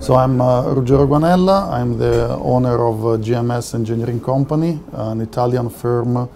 So I'm uh, Ruggero Guanella, I'm the owner of uh, GMS Engineering Company, an Italian firm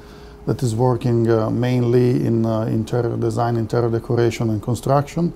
that is working uh, mainly in uh, interior design, interior decoration and construction.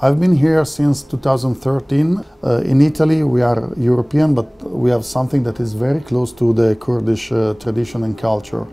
I've been here since 2013. Uh, in Italy we are European but we have something that is very close to the Kurdish uh, tradition and culture,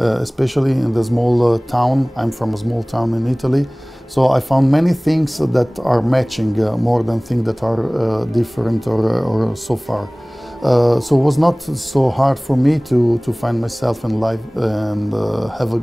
uh, especially in the small uh, town. I'm from a small town in Italy. So I found many things that are matching uh, more than things that are uh, different or, or so far. Uh, so it was not so hard for me to, to find myself in life and uh, have a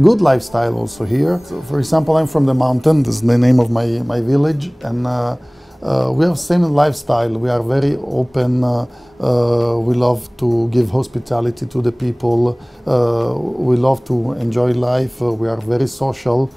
good lifestyle also here. So for example, I'm from the mountain, this is the name of my, my village, and uh, uh, we have same lifestyle. We are very open. Uh, uh, we love to give hospitality to the people. Uh, we love to enjoy life. Uh, we are very social.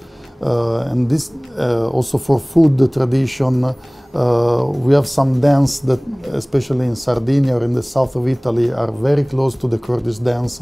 Uh, and this uh, also for food tradition. Uh, we have some dance that, especially in Sardinia or in the south of Italy, are very close to the Kurdish dance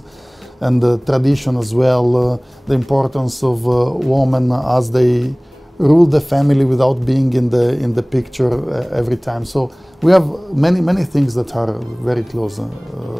and the tradition as well. The importance of women as they rule the family without being in the in the picture every time. So we have many many things that are very close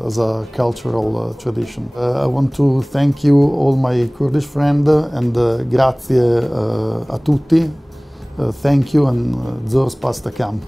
as a cultural uh, tradition. Uh, I want to thank you all my Kurdish friends, and uh, grazie a tutti. Thank you and uh, Zors pasta cam.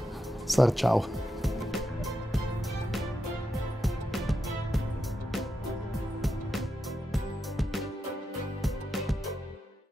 Sar ciao.